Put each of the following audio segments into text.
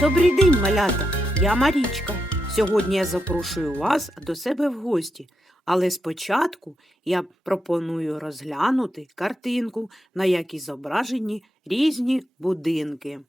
Добрий день, малята! Я Марічка. Сьогодні я запрошую вас до себе в гості. Але спочатку я пропоную розглянути картинку, на якій зображені різні будинки.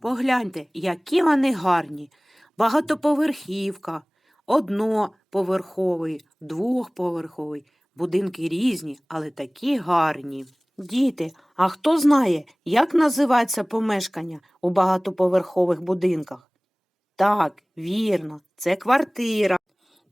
Погляньте, які вони гарні. Багатоповерхівка, одноповерховий, двохповерховий. Будинки різні, але такі гарні. Діти, а хто знає, як називається помешкання у багатоповерхових будинках? Так, вірно, це квартира.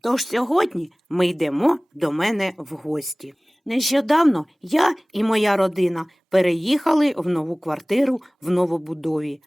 Тож сьогодні ми йдемо до мене в гості. Нещодавно я і моя родина переїхали в нову квартиру в новобудові.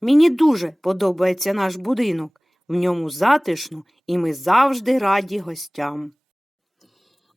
Мені дуже подобається наш будинок. В ньому затишно, і ми завжди раді гостям.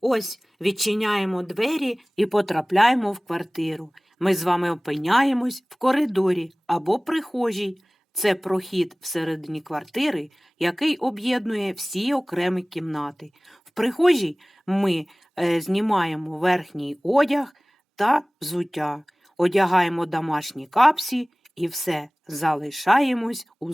Ось відчиняємо двері і потрапляємо в квартиру. Ми з вами опиняємось в коридорі або прихожій. Це прохід всередині квартири, який об'єднує всі окремі кімнати. В прихожій ми е, знімаємо верхній одяг та взуття, одягаємо домашні капсі і все залишаємось у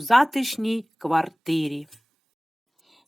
затишній квартирі.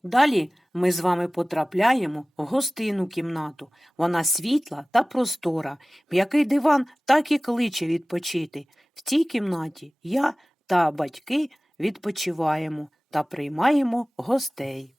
Далі ми з вами потрапляємо в гостинну кімнату. Вона світла та простора. М'який диван так і кличе відпочити. В цій кімнаті я та батьки відпочиваємо та приймаємо гостей.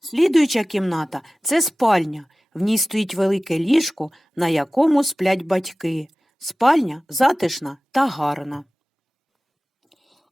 Слідуюча кімната це спальня. В ній стоїть велике ліжко, на якому сплять батьки. Спальня затишна та гарна.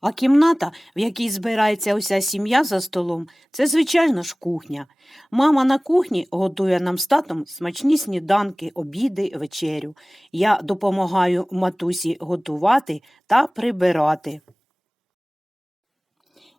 А кімната, в якій збирається уся сім'я за столом, це, звичайно ж, кухня. Мама на кухні готує нам з татом смачні сніданки, обіди, вечерю. Я допомагаю матусі готувати та прибирати.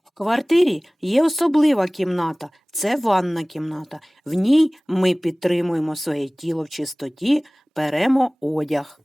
В квартирі є особлива кімната це ванна кімната. В ній ми підтримуємо своє тіло в чистоті, перемо одяг.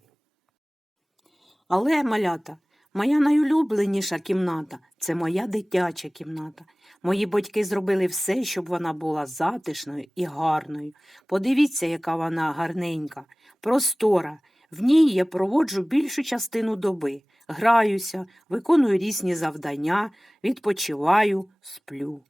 Але, малята, моя найулюбленіша кімната це моя дитяча кімната. Мої батьки зробили все, щоб вона була затишною і гарною. Подивіться, яка вона гарненька, простора. В ній я проводжу більшу частину доби, граюся, виконую різні завдання, відпочиваю, сплю.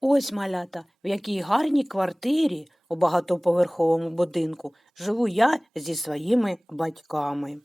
Ось малята, в якій гарній квартирі у багатоповерховому будинку живу я зі своїми батьками.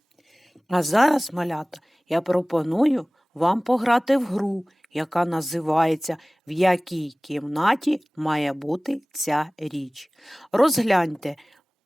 А зараз, малята, я пропоную вам пограти в гру, яка називається В якій кімнаті має бути ця річ. Розгляньте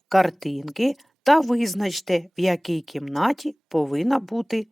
картинки та визначте, в якій кімнаті повинна бути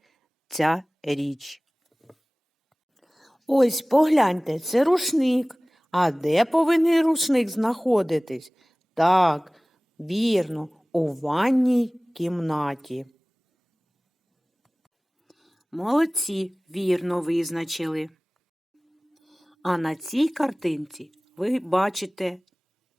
ця річ. Ось погляньте, це рушник. А де повинен рушник знаходитись? Так, вірно, у ванній кімнаті. Молодці, вірно визначили. А на цій картинці ви бачите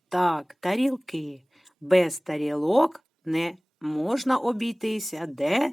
так, тарілки. Без тарілок не можна обійтися. Де?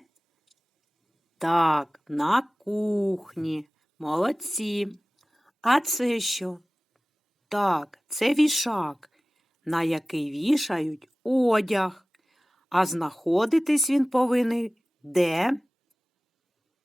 Так, на кухні. Молодці. А це що? Так, це вішак, на який вішають одяг. А знаходитись він повинен де?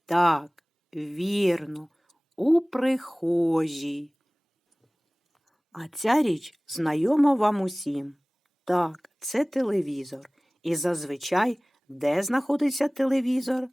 Так, вірно, у прихожій. А ця річ знайома вам усім. Так, це телевізор. І зазвичай де знаходиться телевізор?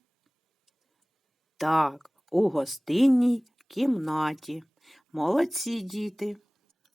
Так, у гостинній кімнаті. Молодці діти.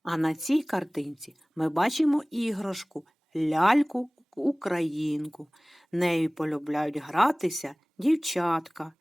А на цій картинці ми бачимо іграшку, ляльку українку. Нею полюбляють гратися дівчатка.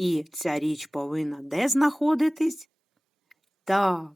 І ця річ повинна де знаходитись? Так,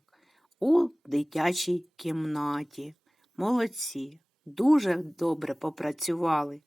у дитячій кімнаті. Молодці, дуже добре попрацювали.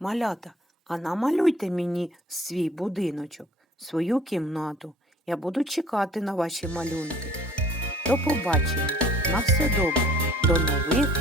Малята, а намалюйте мені свій будиночок, свою кімнату. Я буду чекати на ваші малюнки. До побачення. На все добре. До нових